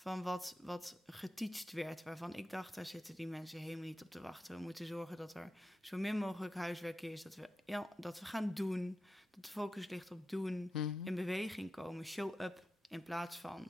Van wat, wat geteacht werd, waarvan ik dacht, daar zitten die mensen helemaal niet op te wachten. We moeten zorgen dat er zo min mogelijk huiswerk is, dat we, ja, dat we gaan doen, dat de focus ligt op doen, Mhm. in beweging komen, show up in plaats van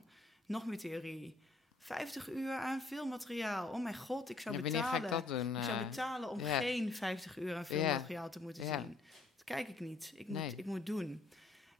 nog meer theorie. 50 uur aan filmmateriaal. Oh mijn god, ik zou Ja, wanneer ga ik betalen. dat doen? Ik zou eh? betalen om geen 50 uur aan filmmateriaal te moeten zien. Dat kijk ik niet. Ik moet, ik moet doen.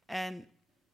En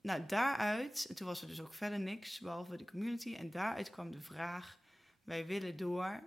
nou, daaruit, en toen was er dus ook verder niks, behalve de community. En daaruit kwam de vraag, wij willen door,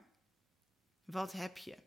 wat heb je?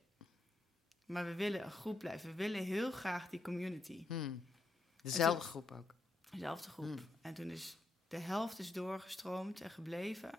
Maar we willen een groep blijven. We willen heel graag die community. Hmm. Dezelfde groep ook. Dezelfde groep. Hmm. En toen is de helft is doorgestroomd en gebleven.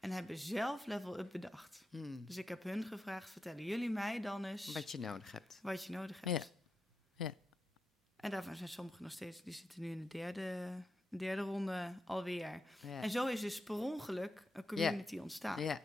En hebben zelf level up bedacht. Hmm. Dus ik heb hun gevraagd, vertellen jullie mij dan eens Wat je nodig hebt. wat je nodig hebt. Ja. Ja. En daarvan zijn sommigen nog steeds, die zitten nu in de derde, derde ronde alweer. Ja. En zo is dus per ongeluk een community ontstaan. ja.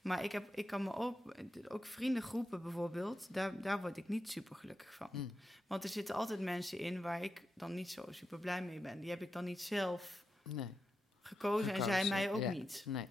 Maar ik, heb, ik kan me ook, ook vriendengroepen bijvoorbeeld, daar, daar word ik niet super gelukkig van. Hmm. Want er zitten altijd mensen in waar ik dan niet zo super blij mee ben. Die heb ik dan niet zelf Nee. gekozen, en zij mij ook niet. Nee.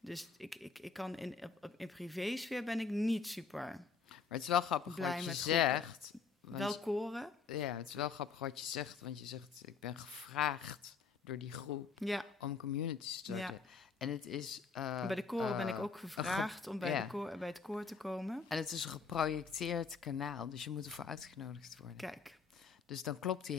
Dus ik, ik, ik kan in, in privésfeer ben ik niet super Maar het is wel grappig wat je zegt. want- wel koren. Ja, het is wel grappig wat je zegt. Want je zegt, ik ben gevraagd door die groep Ja, om communities te starten. Ja. En het is... eh, bij de koren ben ik eh, ook gevraagd om bij, de koor, bij het koor te komen. En het is een geprojecteerd kanaal, dus je moet ervoor uitgenodigd worden. Kijk, Dus dan klopt die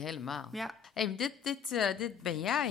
helemaal. ja, Hey, dit, dit, eh, dit ben jij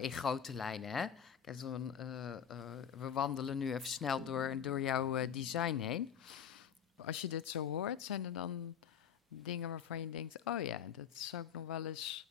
in grote lijnen, hè? Kijk, zo'n, we wandelen nu even snel door, door jouw design heen. Als je dit zo hoort, zijn er dan dingen waarvan je denkt... oh ja, dat zou ik nog wel eens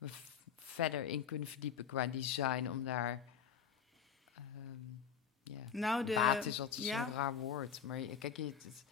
v- verder in kunnen verdiepen qua design... om daar... ehm, ja, nou de... Baat is altijd ja. zo'n raar woord. Maar kijk, je, het, het-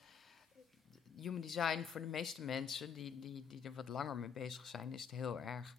human design voor de meeste mensen die, die, die er wat langer mee bezig zijn, is het heel erg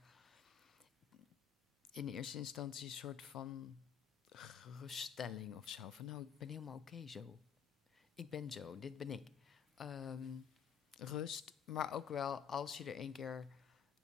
in eerste instantie een soort van geruststelling of zo. Van nou, ik ben helemaal oké zo. Ik ben zo, dit ben ik. Ehm, rust, maar ook wel als je er een keer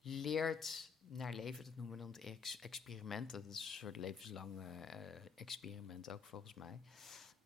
leert naar leven, dat noemen we dan het ex- experiment. Dat is een soort levenslang eh, experiment ook volgens mij.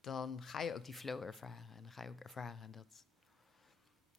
Dan ga je ook die flow ervaren. En dan ga je ook ervaren dat,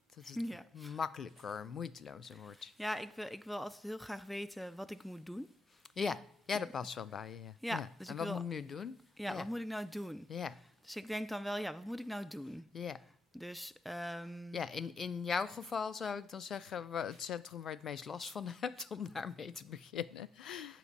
dat het Ja. makkelijker, moeitelozer wordt. Ja, ik wil, ik wil altijd heel graag weten wat ik moet doen. Ja, ja dat past wel bij je. Ja. Ja, dus en wat wil- moet ik nu doen? Ja, Ja. wat moet ik nou doen? Ja, Dus ik denk dan wel, ja, wat moet ik nou doen? ja. Dus ehm, ja in, in jouw geval zou ik dan zeggen het centrum waar je het meest last van hebt om daarmee te beginnen.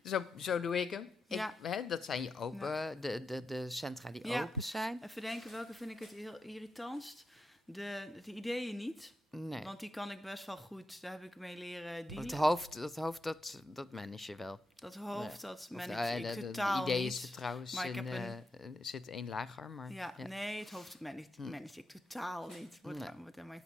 Zo, zo doe ik hem. Ik, Ja. hè, dat zijn je open, de, de, de centra die Ja. open zijn. even denken, welke vind ik het heel irritantst? De, de ideeën niet, Nee. want die kan ik best wel goed, daar heb ik mee leren Het dealen. hoofd, dat, hoofd dat, dat manage je wel. Dat hoofd, dat ik, eh, ik de, totaal idee niet. is er trouwens maar ik in, heb eh, zit één lager, maar Ja, ja. nee, het hoofd manage, Hm. manage ik totaal niet. What, Nee. what am I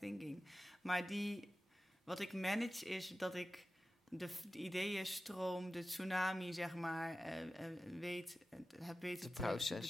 thinking? Maar die, wat ik manage is dat ik de, de ideeënstroom, de tsunami, zeg maar, eh, eh, weet, heb weten Te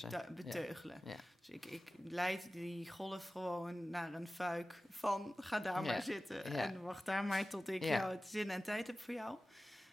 bete- beteugelen. Ja. Dus ik, ik leid die golf gewoon naar een fuik van ga daar Ja. maar zitten en wacht daar maar tot ik jou het zin en tijd heb voor jou.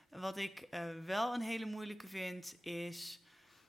Wat ik eh, wel een hele moeilijke vind is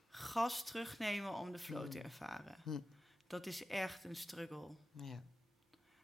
gas terugnemen om de flow te Mm. ervaren. Hm. Dat is echt een struggle. Ja.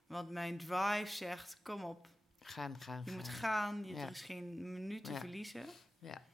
Want mijn drive zegt, kom op, Gaan, gaan, je gaan. moet gaan. Je, Ja. Er is geen minuut te Ja. verliezen. Ja.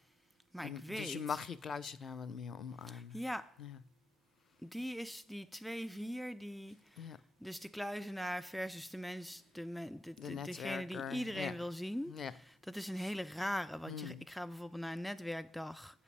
Maar ik weet... Dus je mag je kluizenaar wat meer omarmen. Ja, Ja. die is die 2-4, die... Ja. Dus de kluizenaar versus de mens, de, men- de, de- degene die iedereen wil zien. ja. Dat is een hele rare. Want je, Mm. ik ga bijvoorbeeld naar een netwerkdag.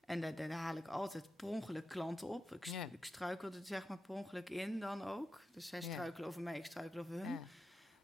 En daar, daar haal ik altijd per ongeluk klanten op. Ik, ik struikel er zeg maar per ongeluk in dan ook. Dus zij struikelen over mij, ik struikel over hun.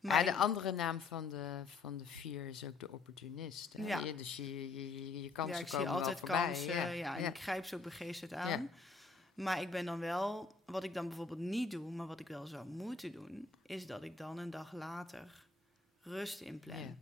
Maar ja, de andere naam van de, van de vier is ook de opportunist. Hè? Ja. Je- Dus je, je, je, je kansen ja, ik zie altijd voorbij. kansen. Ja, en ik grijp ze ook begeesterd aan. Maar ik ben dan wel, wat ik dan bijvoorbeeld niet doe, maar wat ik wel zou moeten doen, is dat ik dan een dag later rust inplan.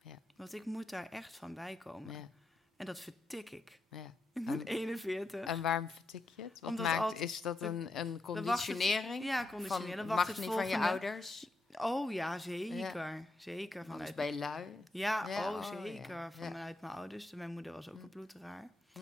Ja. Want ik moet daar echt van bij komen. Ja. En dat vertik ik. Ja. Ik ben 41. En waarom vertik je het? Wat Omdat maakt, is dat een, een het- conditionering? ja, van, conditioneren. Dan mag het niet van je ouders? Oh ja, zeker. Zeker. Anders Vanuit, ben je lui? ja, Ja, oh, oh, zeker. ja. Vanuit mijn ouders. Mijn moeder was ook Hm. een bloederaar. Hm.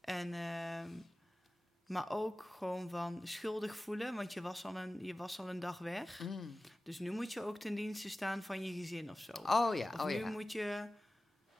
En, ehm, maar ook gewoon van schuldig voelen. Want je was, al een, je was al een dag weg. Mm. Dus nu moet je ook ten dienste staan van je gezin of zo. Oh ja, of oh nu ja. moet je,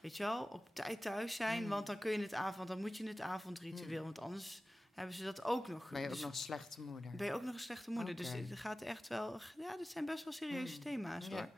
weet je wel, op tijd thuis zijn. Mm. Want dan kun je het avond, dan moet je het avondritueel. Want anders hebben ze dat ook nog. Ben je ook Dus nog een slechte moeder? ben je ook nog een slechte moeder. Dus het gaat echt wel... Ja, dit zijn best wel serieuze Mm. thema's Ja. hoor.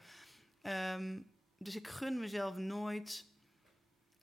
Ehm, dus ik gun mezelf nooit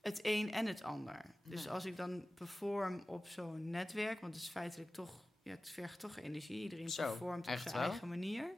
het een en het ander. Dus Nee. als ik dan perform op zo'n netwerk... want het is feitelijk toch... Ja, het vergt toch energie. Iedereen Zo, performt op zijn wel? eigen manier.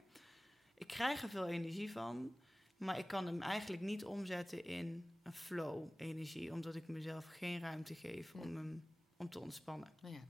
Ik krijg er veel energie van... maar ik kan hem eigenlijk niet omzetten in een flow-energie... omdat ik mezelf geen ruimte geef om, hem, om te ontspannen. Ja.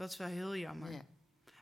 Dat is wel heel jammer. Ja.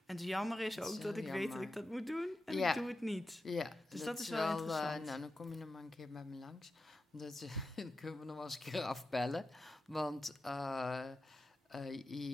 En het jammer is Dat is ook dat ik weet dat ik dat moet doen en Ja. ik doe het niet. Ja, Dus dat is wel interessant. eh, nou, dan kom je nog maar een keer bij me langs. Dat eh, kunnen we nog wel eens een keer afbellen. Want eh,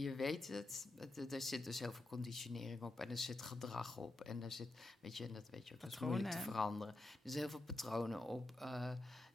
je, weet het, er zit dus heel veel conditionering op. En er zit gedrag op. En er zit, weet je, en dat weet je ook, dat is moeilijk te veranderen. Er zitten heel veel patronen op.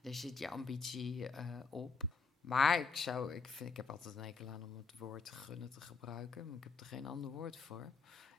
er zit je ambitie op. Maar ik zou, ik, vind, ik heb altijd een hekel aan om het woord gunnen te gebruiken. Maar ik heb er geen ander woord voor.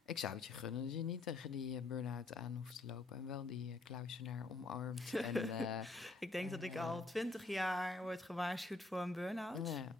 Ik zou het je gunnen dat je niet tegen die eh, burn-out aan hoeft te lopen. En wel die eh, kluizenaar omarmt. en, eh, Ik denk dat ik al twintig jaar word gewaarschuwd voor een burn-out. ja,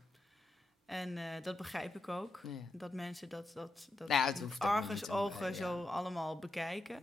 En dat begrijp ik ook. ja. Dat mensen dat, dat, dat Nou ja, het ogen ja. zo allemaal bekijken.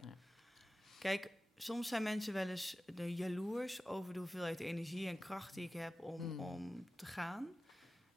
Kijk, soms zijn mensen wel eens de jaloers over de hoeveelheid energie en kracht die ik heb om, Mm. om te gaan.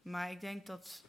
Maar ik denk dat,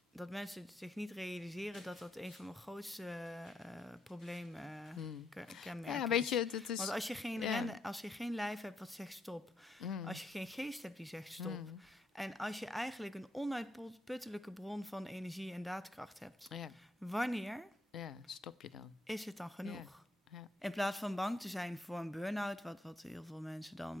dat mensen zich niet realiseren dat dat een van mijn grootste eh, problemen uh, Hmm. kenmerken Ja, weet je, het is... Want als je, geen ja. rennen, als je geen lijf hebt wat zegt stop, Mm. als je geen geest hebt die zegt stop, Mm. en als je eigenlijk een onuitputtelijke bron van energie en daadkracht hebt, Ja, wanneer ja, stop je dan. is het dan genoeg? Ja. In plaats van bang te zijn voor een burn-out, wat, wat heel veel mensen dan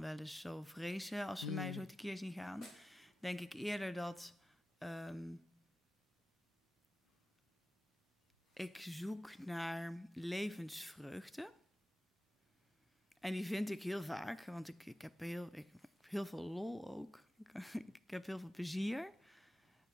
wel eens zo vrezen als ze Mm. mij zo tekeer zien gaan, denk ik eerder dat ehm, ik zoek naar levensvreugde. En die vind ik heel vaak, want ik, ik, heb, heel, ik heb heel veel lol ook. ik heb heel veel plezier.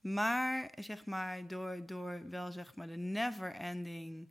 Maar zeg maar, door, door wel zeg maar de never-ending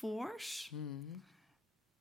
force, Mm.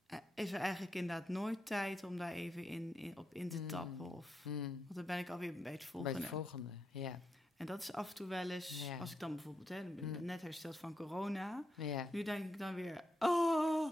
eh, is er eigenlijk inderdaad nooit tijd om daar even in, in, op in te Mm. tappen. Of, Mm. want dan ben ik alweer bij het Bij volgende. de volgende, ja. En dat is af en toe wel eens, Ja. als ik dan bijvoorbeeld hè, ben net hersteld van corona. ja. Nu denk ik dan weer, oh,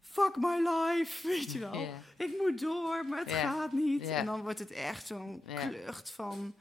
fuck my life, weet je wel. Ja. Ik moet door, maar het gaat niet. En dan wordt het echt zo'n klucht van...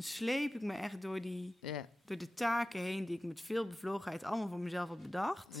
Dan sleep ik me echt door, die, door de taken heen die ik met veel bevlogenheid allemaal voor mezelf had bedacht.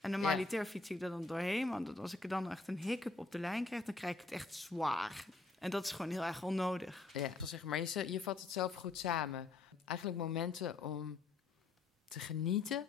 En normaliter fiets ik er dan doorheen. Want als ik er dan echt een hiccup op de lijn krijg, dan krijg ik het echt zwaar. En dat is gewoon heel erg onnodig. Ja, ik wil zeggen, maar je, je vat het zelf goed samen. Eigenlijk momenten om te genieten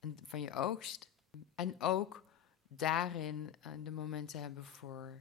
en- van je oogst. En ook daarin eh, de momenten hebben voor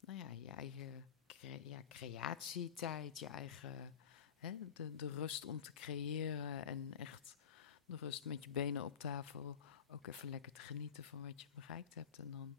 nou ja, je eigen cre- ja, creatietijd, je eigen hè, de, de rust om te creëren en echt de rust met je benen op tafel. Ook even lekker te genieten van wat je bereikt hebt. En dan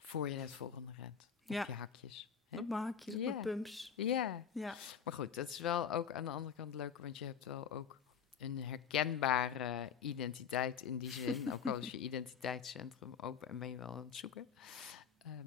voor je het volgende rent. Op Ja. je hakjes. Op maakjes, op Ja. mijn pumps. Ja. Ja. Maar goed, dat is wel ook aan de andere kant leuk, want je hebt wel ook een herkenbare identiteit in die zin. ook al is je identiteitscentrum open en ben je wel aan het zoeken.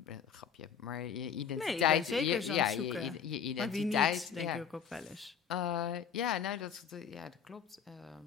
Ben- grapje, maar je identiteit... zeker je, ja, je, Maar wie identiteit... niet, denk ja. ik ook wel eens. Eh, ja, nou, dat, ja, dat klopt. Ehm,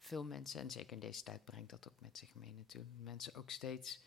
veel mensen, en zeker in deze tijd, brengt dat ook met zich mee natuurlijk. Mensen ook steeds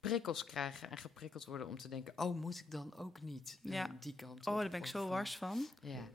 prikkels krijgen en geprikkeld worden om te denken... oh, moet ik dan ook niet Ja. die kant Oh, daar ben ik zo wars van. Ja,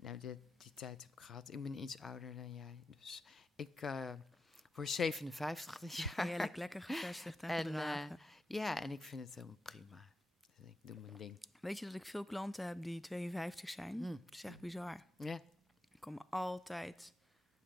nou, dit, die tijd heb ik gehad. Ik ben iets ouder dan jij, dus ik word 57 dit jaar. Heerlijk lekker gevestigd en, En. Ja, en ik vind het helemaal prima. Dus ik doe mijn ding. Weet je dat ik veel klanten heb die 52 zijn? Hm, Dat is echt bizar. Ja, Ik kom altijd,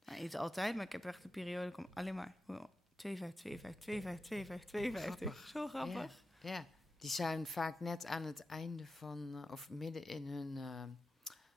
nou, niet altijd, maar ik heb echt een periode, ik kom alleen maar oh, 52, 52, 52, 52, 52. Grappig. Zo grappig. Ja, die zijn vaak net aan het einde van, eh, of midden in hun eh,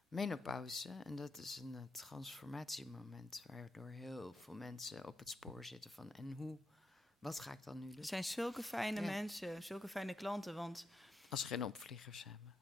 menopauze. En dat is een eh, transformatiemoment waardoor heel veel mensen op het spoor zitten van, en hoe, wat ga ik dan nu doen? Het zijn zulke fijne Ja. mensen, zulke fijne klanten, want Als ze geen opvliegers hebben.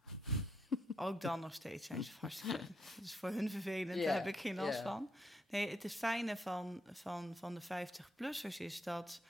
ook dan nog steeds zijn ze vast. Dat is voor hun vervelend, daar heb ik geen last van. Nee, het is fijne van, van, van de 50-plussers is dat...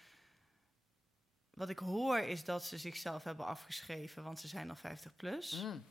Wat ik hoor is dat ze zichzelf hebben afgeschreven, want ze zijn al 50 plus. Mm,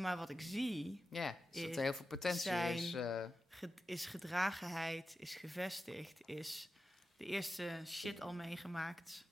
Maar wat ik zie, Ja, dus dat er heel veel potentie is. eh, ge- is gedragenheid, is gevestigd, is de eerste shit al meegemaakt.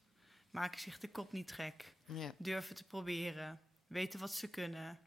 Maken zich de kop niet gek. ja. Durven te proberen. Weten wat ze kunnen.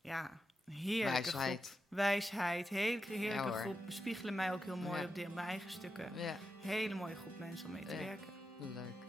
Ja, heerlijke Wijsheid. groep. Wijsheid. Heerlijke, heerlijke Ja, groep. Bespiegelen mij ook heel mooi Ja. op de, mijn eigen stukken. Ja, Hele mooie groep mensen om mee te Ja. werken. leuk.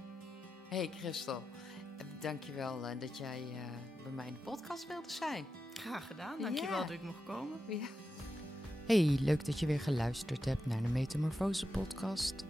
Hey Christel, eh, dankjewel uh, dat jij eh, bij mij in de podcast wilde zijn. Graag gedaan. Dankjewel Ja. dat ik mocht komen. Hey, leuk dat je weer geluisterd hebt naar de Metamorfose podcast.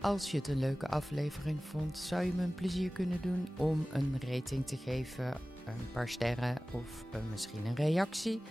Als je het een leuke aflevering vond, zou je me een plezier kunnen doen om een rating te geven, een paar sterren of eh, misschien een reactie,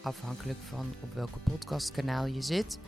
afhankelijk van op welke podcastkanaal je zit.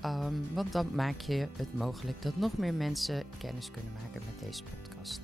Ehm, want dan maak je het mogelijk dat nog meer mensen kennis kunnen maken met deze podcast.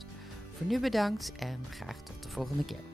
Voor nu bedankt en graag tot de volgende keer.